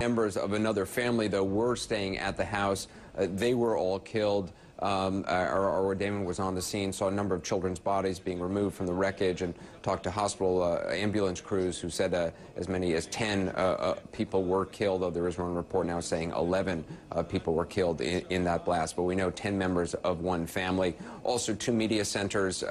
Members of another family, though, were staying at the house. Uh, they were all killed. Um, uh, our, Arwa Damon was on the scene, saw a number of children's bodies being removed from the wreckage, and talked to hospital uh, ambulance crews who said uh, as many as 10 uh, uh, people were killed, though there is one report now saying 11 uh, people were killed in, in, that blast. But we know 10 members of one family. Also, two media centers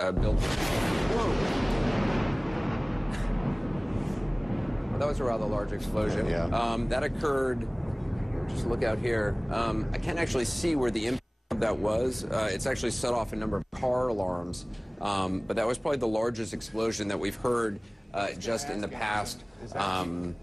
built. That was a rather large explosion. Yeah. Um, that occurred, just look out here. Um, I can't actually see where the impact of that was. Uh, it's actually set off a number of car alarms, um, but that was probably the largest explosion that we've heard uh, just in the past, um,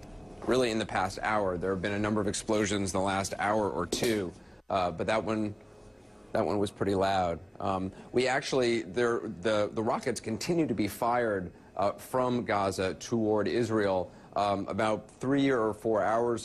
really in the past hour. There have been a number of explosions in the last hour or two, uh, but that one that one was pretty loud. Um, we actually, there, the, the rockets continue to be fired uh, from Gaza toward Israel um, about three or four hours